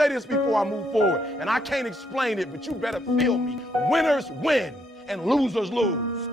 say this before I move forward, and I can't explain it, but you better feel me. Winners win and losers lose.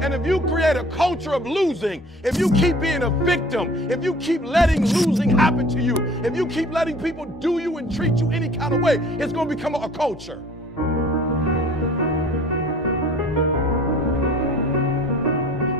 And if you create a culture of losing, if you keep being a victim, if you keep letting losing happen to you, if you keep letting people do you and treat you any kind of way, it's going to become a culture.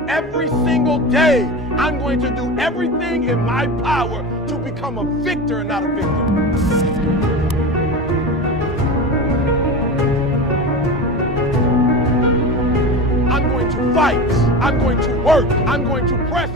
Every single day, I'm going to do everything in my power to become a victor and not a victim. I'm going to fight. I'm going to work. I'm going to press